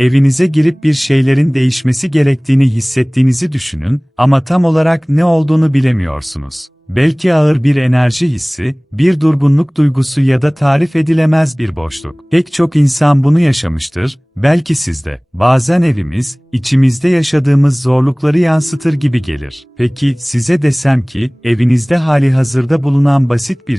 evinize girip bir şeylerin değişmesi gerektiğini hissettiğinizi düşünün ama tam olarak ne olduğunu bilemiyorsunuz. Belki ağır bir enerji hissi, bir durgunluk duygusu ya da tarif edilemez bir boşluk. Pek çok insan bunu yaşamıştır, belki sizde. Bazen evimiz, içimizde yaşadığımız zorlukları yansıtır gibi gelir. Peki size desem ki, evinizde hali hazırda bulunan basit bir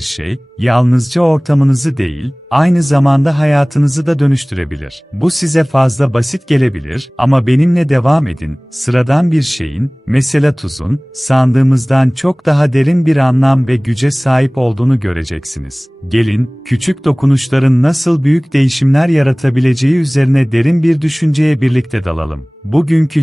şey, yalnızca ortamınızı değil, aynı zamanda hayatınızı da dönüştürebilir. Bu size fazla basit gelebilir ama benimle devam edin. Sıradan bir şeyin, mesela tuzun, sandığımızdan çok daha derin bir anlam ve güce sahip olduğunu göreceksiniz. Gelin, küçük dokunuşların nasıl büyük değişimler yaratabileceği üzerine derin bir düşünceye birlikte dalalım. Bugünkü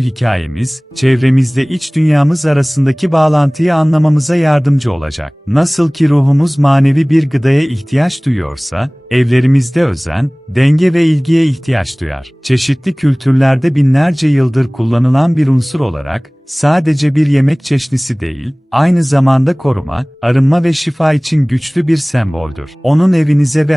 hikayemiz, çevremizde iç dünyamız arasındaki bağlantıyı anlamamıza yardımcı olacak. Nasıl ki ruhumuz manevi bir gıdaya ihtiyaç duyuyorsa, evlerimizde özen, denge ve ilgiye ihtiyaç duyar. Çeşitli kültürlerde binlerce yıldır kullanılan bir unsur olarak, sadece bir yemek çeşnisi değil, aynı zamanda koruma, arınma ve şifa için güçlü bir semboldür. Onun evinize ve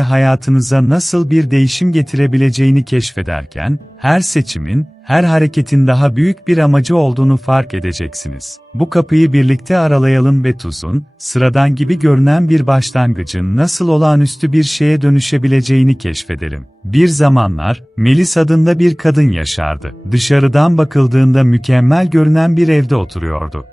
hayatınıza nasıl bir değişim getirebileceğini keşfederken, her seçimin, her hareketin daha büyük bir amacı olduğunu fark edeceksiniz. Bu kapıyı birlikte aralayalım ve tuzun, sıradan gibi görünen bir başlangıcın nasıl olağanüstü bir şeye dönüşebileceğini keşfedelim. Bir zamanlar, Melis adında bir kadın yaşardı. Dışarıdan bakıldığında mükemmel görünen bir evde oturuyordu.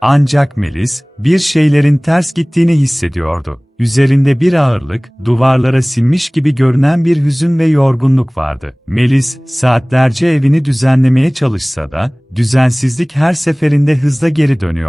Ancak Melis, bir şeylerin ters gittiğini hissediyordu. Üzerinde bir ağırlık, duvarlara sinmiş gibi görünen bir hüzün ve yorgunluk vardı. Melis, saatlerce evini düzenlemeye çalışsa da, düzensizlik her seferinde hızla geri dönüyordu.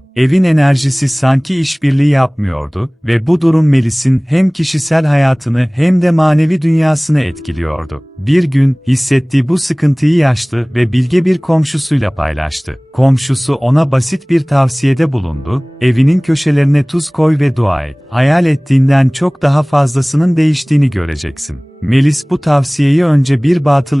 Evin enerjisi sanki işbirliği yapmıyordu ve bu durum Melis'in hem kişisel hayatını hem de manevi dünyasını etkiliyordu. Bir gün, hissettiği bu sıkıntıyı yaşlı ve bilge bir komşusuyla paylaştı. Komşusu ona basit bir tavsiyede bulundu, evinin köşelerine tuz koy ve dua et. Hayal ettiğinden çok daha fazlasının değiştiğini göreceksin. Melis bu tavsiyeyi önce bir batıl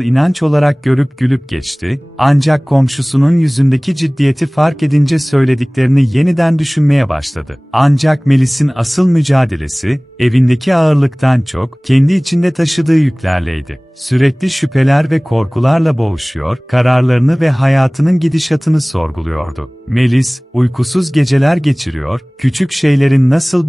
inanç olarak görüp gülüp geçti, ancak komşusunun yüzündeki ciddiyeti fark edince söylediklerini yeniden düşünmeye başladı. Ancak Melis'in asıl mücadelesi, evindeki ağırlıktan çok, kendi içinde taşıdığı yüklerleydi. Sürekli şüpheler ve korkularla boğuşuyor, kararlarını ve hayatının gidişatını sorguluyordu. Melis, uykusuz geceler geçiriyor, küçük şeylerin nasıl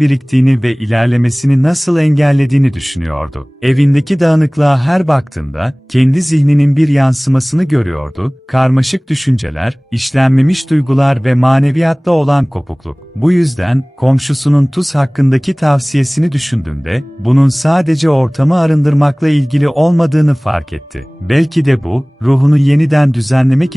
biriktiğini ve ilerlemesini nasıl engellediğini düşünüyordu. Evindeki dağınıklığa her baktığında, kendi zihninin bir yansımasını görüyordu, karmaşık düşünceler, işlenmemiş duygular ve maneviyatta olan kopukluk. Bu yüzden, komşusunun tuz hakkındaki tavsiyesini düşündüğünde, bunun sadece ortamı arındırmakla ilgili olmadığını fark etti. Belki de bu, ruhunu yeniden düzenlemek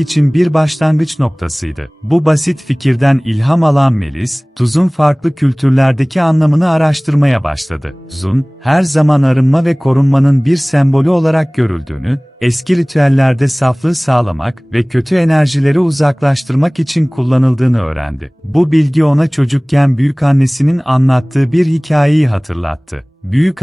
için bir başlangıç noktasıydı. Bu basit fikirden ilham alan Melis, tuzun farklı kültürlerdeki anlamını araştırmaya başladı. Tuzun, her zaman arınma ve korunmanın bir sembolü olarak görüldüğünü, eski ritüellerde saflığı sağlamak ve kötü enerjileri uzaklaştırmak için kullanıldığını öğrendi. Bu bilgi ona çocukken büyükannesinin anlattığı bir hikayeyi hatırlattı. Büyük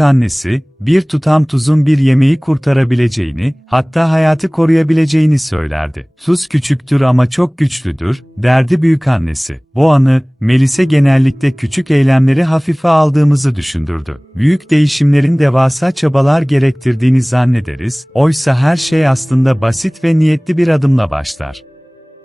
annesi, bir tutam tuzun bir yemeği kurtarabileceğini, hatta hayatı koruyabileceğini söylerdi. Tuz küçüktür ama çok güçlüdür, derdi büyük annesi. Bu anı, Melis'e genellikle küçük eylemleri hafife aldığımızı düşündürdü. Büyük değişimlerin devasa çabalar gerektirdiğini zannederiz, oysa her şey aslında basit ve niyetli bir adımla başlar.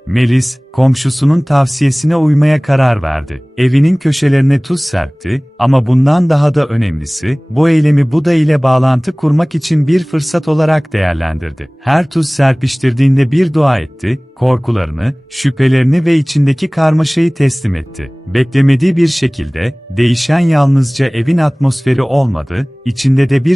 Melis, komşusunun tavsiyesine uymaya karar verdi. Evinin köşelerine tuz serpti ama bundan daha da önemlisi, bu eylemi Buda ile bağlantı kurmak için bir fırsat olarak değerlendirdi. Her tuz serpiştirdiğinde bir dua etti, korkularını, şüphelerini ve içindeki karmaşayı teslim etti. Beklemediği bir şekilde, değişen yalnızca evin atmosferi olmadı, içinde de bir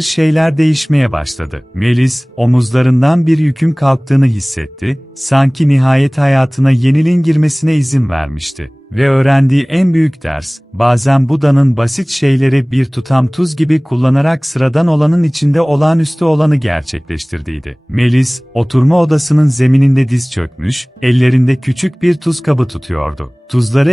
şeyler değişmeye başladı. Melis, omuzlarından bir yükün kalktığını hissetti, sanki nihayet hayatına yeniliğin girmesine izin vermişti. Ve öğrendiği en büyük ders, bazen Buda'nın basit şeyleri bir tutam tuz gibi kullanarak sıradan olanın içinde olağanüstü olanı gerçekleştirdiğiydi. Melis, oturma odasının zemininde diz çökmüş, ellerinde küçük bir tuz kabı tutuyordu. Tuzları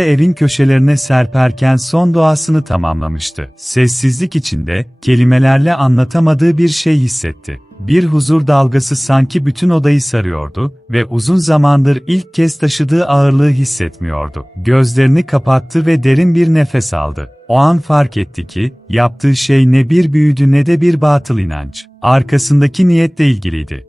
evin köşelerine serperken son duasını tamamlamıştı. Sessizlik içinde, kelimelerle anlatamadığı bir şey hissetti. Bir huzur dalgası sanki bütün odayı sarıyordu ve uzun zamandır ilk kez taşıdığı ağırlığı hissetmiyordu. Gözlerini kapattı ve derin bir nefes aldı. O an fark etti ki, yaptığı şey ne bir büyüdü ne de bir batıl inanç. Arkasındaki niyetle ilgiliydi.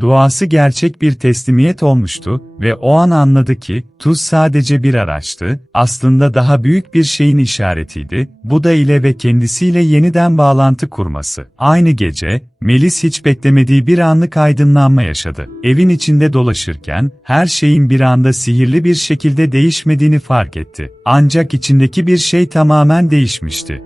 Duası gerçek bir teslimiyet olmuştu ve o an anladı ki, tuz sadece bir araçtı, aslında daha büyük bir şeyin işaretiydi, Buda ile ve kendisiyle yeniden bağlantı kurması. Aynı gece, Melis hiç beklemediği bir anlık aydınlanma yaşadı. Evin içinde dolaşırken, her şeyin bir anda sihirli bir şekilde değişmediğini fark etti. Ancak içindeki bir şey tamamen değişmişti.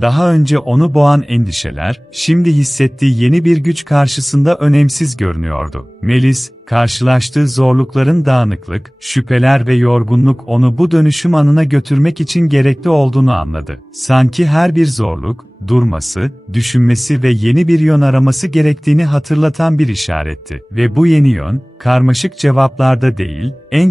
Daha önce onu boğan endişeler, şimdi hissettiği yeni bir güç karşısında önemsiz görünüyordu. Melis, karşılaştığı zorlukların dağınıklık, şüpheler ve yorgunluk onu bu dönüşüm anına götürmek için gerekli olduğunu anladı. Sanki her bir zorluk, durması, düşünmesi ve yeni bir yön araması gerektiğini hatırlatan bir işaretti. Ve bu yeni yön, karmaşık cevaplarda değil, en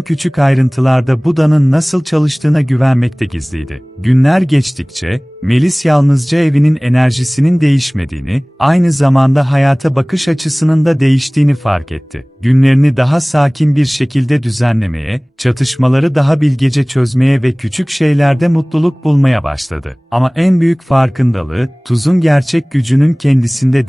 küçük ayrıntılarda Buda'nın nasıl çalıştığına güvenmekte gizliydi. Günler geçtikçe, Melis yalnızca evinin enerjisinin değişmediğini, aynı zamanda hayata bakış açısının da değiştiğini fark etti. Günlerini daha sakin bir şekilde düzenlemeye, çatışmaları daha bilgece çözmeye ve küçük şeylerde mutluluk bulmaya başladı. Ama en büyük farkındalığı, tuzun gerçek gücünün kendisinde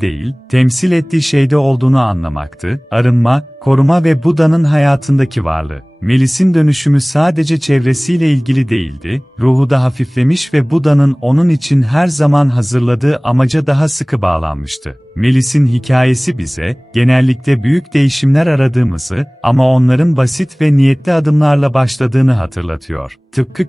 değil, temsil ettiği şeyde olduğunu anlamaktı. Arınma, koruma ve Buda'nın hayatındaki varlığı. Melis'in dönüşümü sadece çevresiyle ilgili değildi, ruhu da hafiflemiş ve Buda'nın onun için her zaman hazırladığı amaca daha sıkı bağlanmıştı. Melis'in hikayesi bize, genellikle büyük değişimler aradığımızı ama onların basit ve niyetli adımlarla başladığını hatırlatıyor. Tıpkı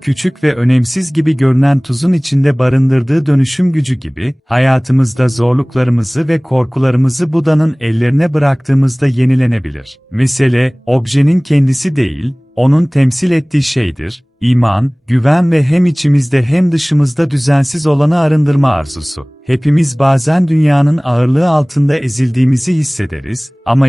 küçük ve önemsiz gibi görünen tuzun içinde barındırdığı dönüşüm gücü gibi, hayatımızda zorluklarımızı ve korkularımızı Buda'nın ellerine bıraktığımızda yenilenebilir. Mesele, objenin kendisi değil, onun temsil ettiği şeydir, iman, güven ve hem içimizde hem dışımızda düzensiz olanı arındırma arzusu. Hepimiz bazen dünyanın ağırlığı altında ezildiğimizi hissederiz, ama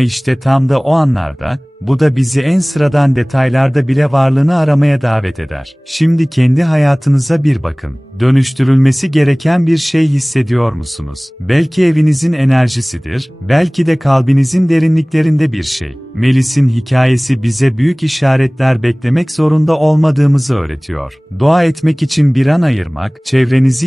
işte tam da o anlarda, bu da bizi en sıradan detaylarda bile varlığını aramaya davet eder. Şimdi kendi hayatınıza bir bakın. Dönüştürülmesi gereken bir şey hissediyor musunuz? Belki evinizin enerjisidir, belki de kalbinizin derinliklerinde bir şey. Melis'in hikayesi bize büyük işaretler beklemek zorunda olmadığımızı öğretiyor. Dua etmek için bir an ayırmak, çevrenizi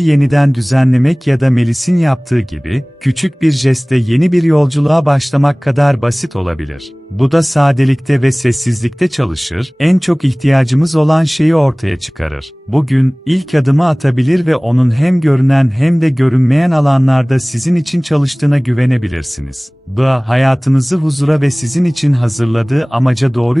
yeniden düzenlemek ya da Melis'in yaptığı gibi, küçük bir jestle yeni bir yolculuğa başlamak kadar basit olabilir. Bu da sadelikte ve sessizlikte çalışır, en çok ihtiyacımız olan şeyi ortaya çıkarır. Bugün, ilk adımı atabilir ve onun hem görünen hem de görünmeyen alanlarda sizin için çalıştığına güvenebilirsiniz. Bu, hayatınızı huzura ve sizin için hazırladığı amaca doğru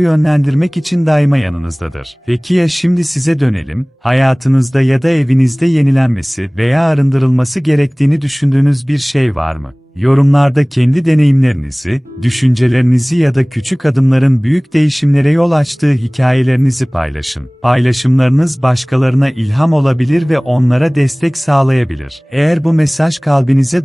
yönlendirmek için daima yanınızdadır. Peki ya şimdi size dönelim, hayatınızda ya da evinizde yenilenmesi veya arındırılması gerektiğini düşündüğünüz bir şey var mı? Yorumlarda kendi deneyimlerinizi, düşüncelerinizi ya da küçük adımların büyük değişimlere yol açtığı hikayelerinizi paylaşın. Paylaşımlarınız başkalarına ilham olabilir ve onlara destek sağlayabilir. Eğer bu mesaj kalbinize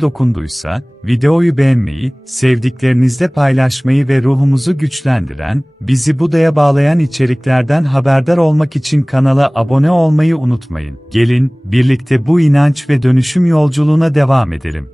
dokunduysa, videoyu beğenmeyi, sevdiklerinizle paylaşmayı ve ruhumuzu güçlendiren, bizi Buda'ya bağlayan içeriklerden haberdar olmak için kanala abone olmayı unutmayın. Gelin, birlikte bu inanç ve dönüşüm yolculuğuna devam edelim.